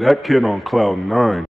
That kid on cloud nine.